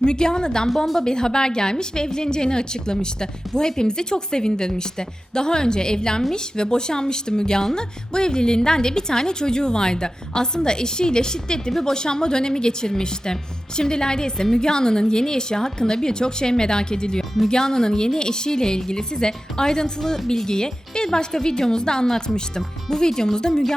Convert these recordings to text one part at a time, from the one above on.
Müge Anlı'dan bomba bir haber gelmiş ve evleneceğini açıklamıştı. Bu hepimizi çok sevindirmişti. Daha önce evlenmiş ve boşanmıştı Müge Anlı. Bu evliliğinden de bir tane çocuğu vardı. Aslında eşiyle şiddetli bir boşanma dönemi geçirmişti. Şimdilerde ise Müge Anlı'nın yeni eşi hakkında birçok şey merak ediliyor. Müge Anlı'nın yeni eşiyle ilgili size ayrıntılı bilgiyi bir başka videomuzda anlatmıştım. Bu videomuzda Müge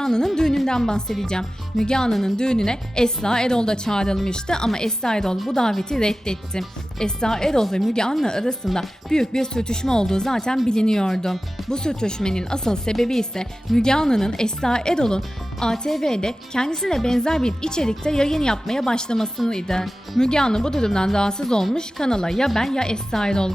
Anlı'nın düğününden bahsedeceğim. Müge Anlı'nın düğününe Esra Erol da çağrılmıştı ama Esra Erol bu daveti reddetti. Esra Erol ve Müge Anlı arasında büyük bir sürtüşme olduğu zaten biliniyordu. Bu sürtüşmenin asıl sebebi ise Müge Anlı'nın Esra Erol'un ATV'de kendisine benzer bir içerikte yayın yapmaya başlamasıydı. Müge Anlı bu durumdan rahatsız olmuş kanala ya ben ya Esra Erol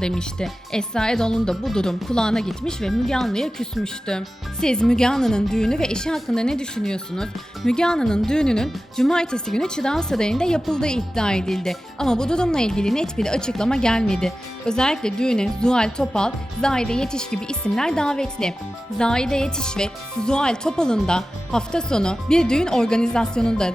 demişti. Esra Erol'un da bu durum kulağına gitmiş ve Müge Anlı'ya küsmüştü. Siz Müge Anlı'nın düğünü ve eşi hakkında ne düşünüyorsunuz? Müge Anlı'nın düğününün cumartesi günü Çırağan Sarayı'nda yapıldığı iddia edildi. Ama bu durumla ilgili net bir açıklama gelmedi. Özellikle düğüne Zuhal Topal, Zahide Yetiş gibi isimler davetli. Zahide Yetiş ve Zuhal Topal'ın da hafta sonu bir düğün organizasyonunda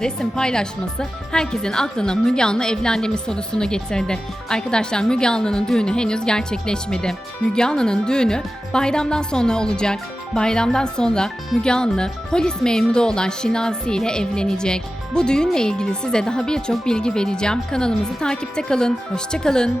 resim paylaşması herkesin aklına Müge Anlı evlendi sorusunu getirdi. Arkadaşlar Müge Anlı'nın düğünü henüz gerçekleşmedi. Müge Anlı'nın düğünü bayramdan sonra olacak. Bayramdan sonra Müge Anlı polis memuru olan Şinasi ile evlenecek. Bu düğünle ilgili size daha birçok bilgi vereceğim. Kanalımızı takipte kalın. Hoşçakalın.